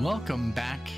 Welcome back.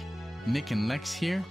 Nick and Lex here.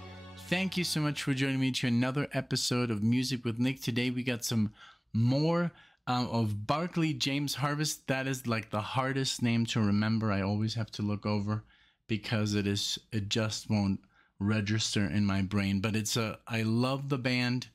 Thank you so much for joining me to another episode of Music with Nick. Today we got some more um, of Barclay James Harvest. That is like the hardest name to remember. I always have to look over because it is it just won't register in my brain. But it's a I love the band.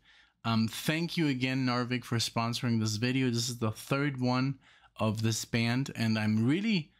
Um, thank you again, Narvik, for sponsoring this video. This is the third one of this band, and I'm really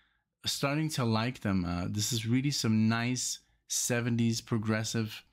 starting to like them. Uh, this is really some nice 70s progressive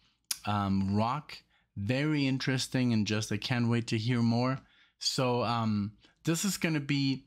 um, rock. Very interesting, and just I can't wait to hear more. So, um, this is going to be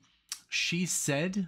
She Said,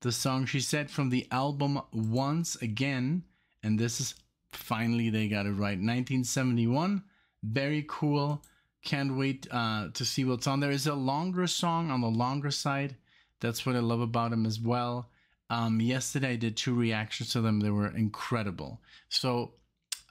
the song She Said from the album Once Again. And this is finally, they got it right. 1971. Very cool. Can't wait uh, to see what's on there. Is a longer song on the longer side. That's what I love about them as well. Um, yesterday I did two reactions to them. They were incredible. So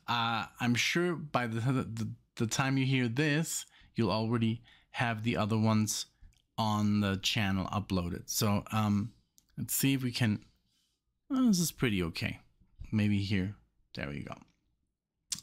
uh, I'm sure by the, the the time you hear this, you'll already have the other ones on the channel uploaded. So um, let's see if we can. Oh, this is pretty okay. Maybe here. There we go.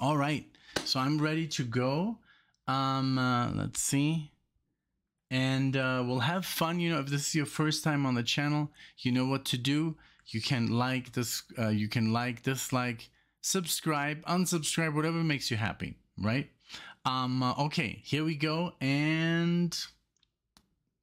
All right. So I'm ready to go. Um, uh, let's see and uh, we'll have fun. You know, if this is your first time on the channel, you know what to do. You can like this, uh, you can like, dislike, subscribe, unsubscribe, whatever makes you happy, right? Um, uh, okay, here we go, and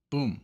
boom.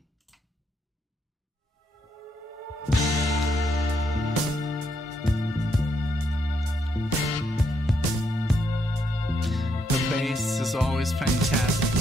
The bass is always fantastic.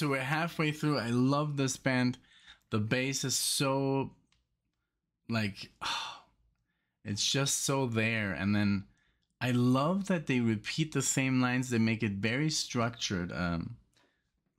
So we're halfway through. I love this band. The bass is so like it's just so there and then I love that they repeat the same lines. They make it very structured. Um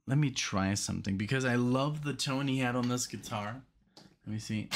let me try something because I love the tone he had on this guitar. Let me see.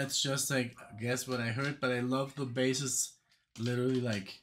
That's just like guess what I heard, but I love the bass is literally like.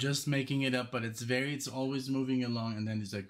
Just making it up, but it's very, it's always moving along, and then it's like.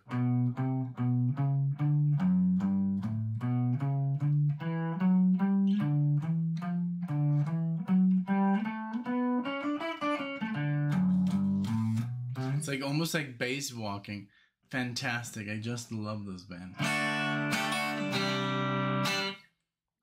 It's like almost like bass walking. Fantastic. I just love this band.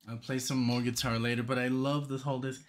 I'll play some more guitar later, but I love this whole this.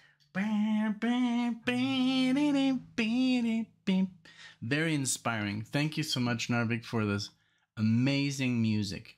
Very inspiring. Thank you so much, Narvik, for this amazing music.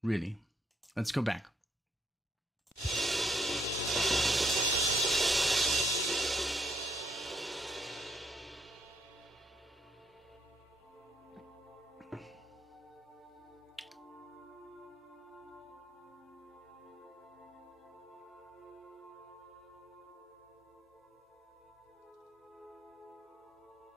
Really. Let's go back.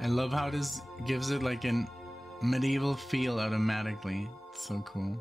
I love how this gives it like an medieval feel automatically. It's so cool.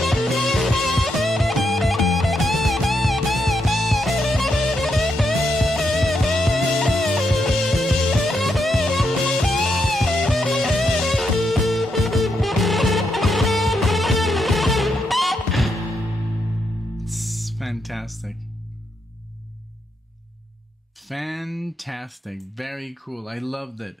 Fantastic. Very cool. I loved it.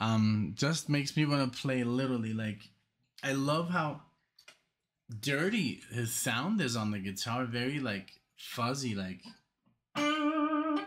Um, just makes me want to play literally. Like, I love how dirty his sound is on the guitar. Very like fuzzy. Like, no,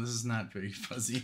this is not very fuzzy.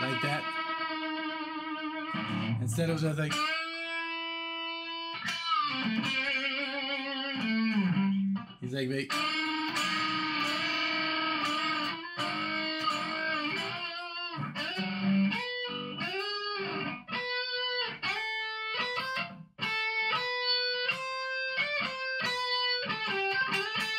like that. Instead of just like. He's like,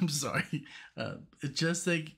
I'm sorry. Uh, just like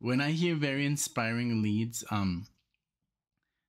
when I hear very inspiring leads, um,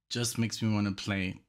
just makes me want to play.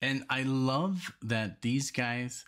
And I love that these guys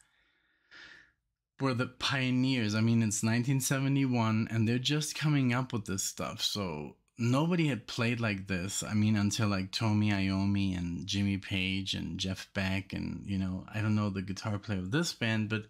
were the pioneers. I mean, it's 1971 and they're just coming up with this stuff. So nobody had played like this. I mean, until like Tony Iommi and Jimmy Page and Jeff Beck and, you know, I don't know the guitar player of this band, but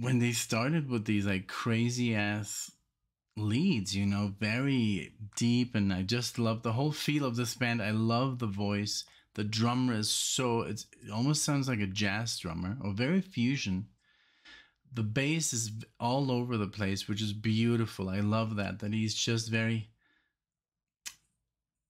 when they started with these like crazy ass leads, you know, very deep. And I just love the whole feel of this band. I love the voice. The drummer is so, it almost sounds like a jazz drummer or very fusion. The bass is all over the place, which is beautiful. I love that, that he's just very,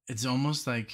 it's almost like,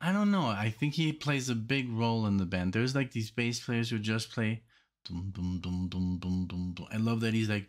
I don't know. I think he plays a big role in the band. There's like these bass players who just play Dum, dum, dum, dum, dum, dum, dum. I love that he's like,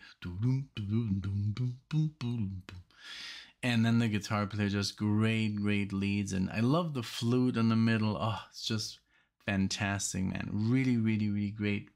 and then the guitar player just great, great leads. And I love the flute in the middle. Oh, it's just fantastic, man. Really, really, really great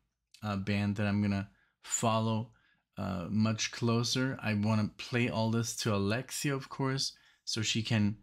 uh, band that I'm going to follow uh, much closer. I want to play all this to Alexia, of course, so she can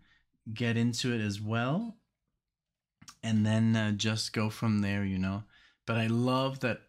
get into it as well. And then uh, just go from there, you know. But I love that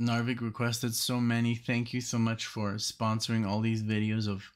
Narvik requested so many. Thank you so much for sponsoring all these videos of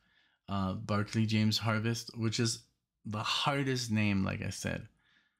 uh, Barclay James Harvest, which is the hardest name, like I said.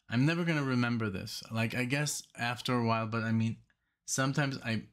I'm never going to remember this. Like, I guess after a while, but I mean, sometimes I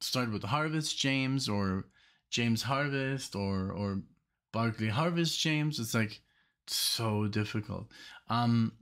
start with Harvest James or James Harvest or, or Barclay Harvest James. It's like so difficult. Um,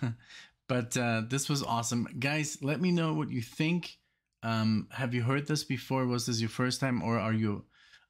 but uh, this was awesome. Guys, let me know what you think um, have you heard this before? Was this your first time, or are you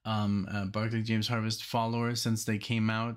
um, Barclay James Harvest follower since they came out?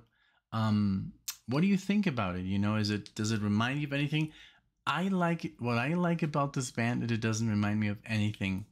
Um, what do you think about it? You know, is it does it remind you of anything? I like what I like about this band that it doesn't remind me of anything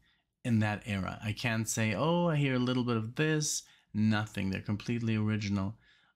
in that era. I can't say, oh, I hear a little bit of this. Nothing. They're completely original.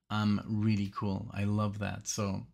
Um, really cool. I love that. So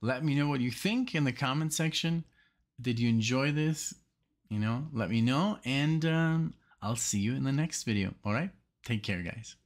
let me know what you think in the comment section. Did you enjoy this? You know, let me know and um, I'll see you in the next video. All right. Take care, guys.